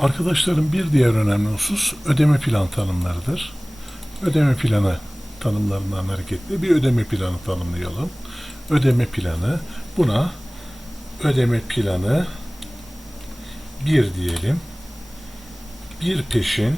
Arkadaşlarım bir diğer önemli husus ödeme plan tanımlarıdır. Ödeme planı tanımlarından hareketle bir ödeme planı tanımlayalım. Ödeme planı buna ödeme planı bir diyelim. Bir peşin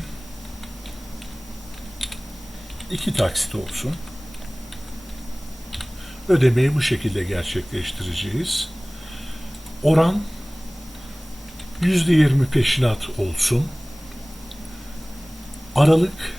iki taksit olsun. Ödemeyi bu şekilde gerçekleştireceğiz. Oran %20 peşinat olsun. Aralık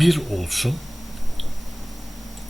bir olsun.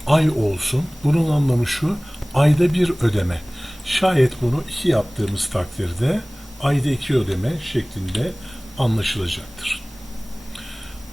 Ay olsun. Bunun anlamı şu. Ayda bir ödeme. Şayet bunu iki yaptığımız takdirde ayda iki ödeme şeklinde anlaşılacaktır.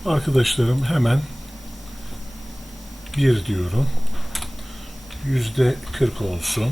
Arkadaşlarım hemen bir diyorum. Yüzde 40 olsun.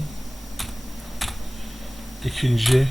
İkinci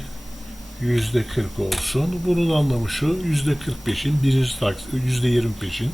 yüzde 40 olsun. Bunun anlamı şu, yüzde 45'in birinci taksit, yüzde 25'in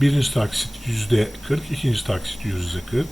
birinci taksit yüzde 40, ikinci taksit yüzde 40.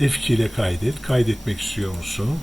F2 ile kaydet. Kaydetmek istiyor musun?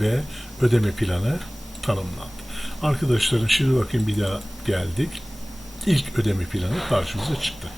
Ve ödeme planı tanımlandı. Arkadaşlarım şimdi bakın bir daha geldik. İlk ödeme planı karşımıza çıktı.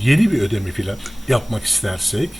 Yeni bir ödeme planı yapmak istersek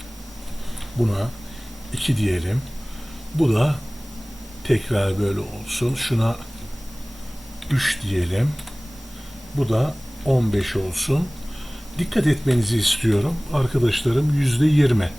buna 2 diyelim. Bu da tekrar böyle olsun. Şuna 3 diyelim. Bu da 15 olsun. Dikkat etmenizi istiyorum. Arkadaşlarım yüzde 20.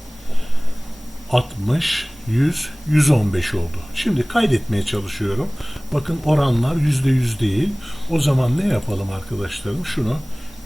60, 100, 115 oldu. Şimdi kaydetmeye çalışıyorum. Bakın oranlar yüzde yüz değil. O zaman ne yapalım arkadaşlarım? Şunu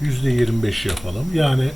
yüzde 25 yapalım. Yani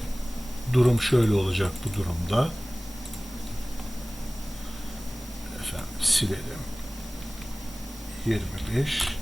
durum şöyle olacak bu durumda. Efendim silelim. 25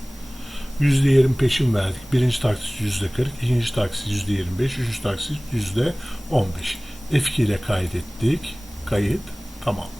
yüzde yirmi peşin verdik. Birinci taksit yüzde 40, ikinci taksit yüzde 25, üçüncü taksit yüzde 15. F2 ile kaydettik. Kayıt tamamla.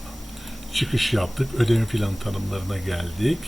Çıkış yaptık. Ödeme planı tanımlarına geldik.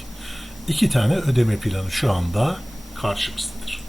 İki tane ödeme planı şu anda karşımızdadır.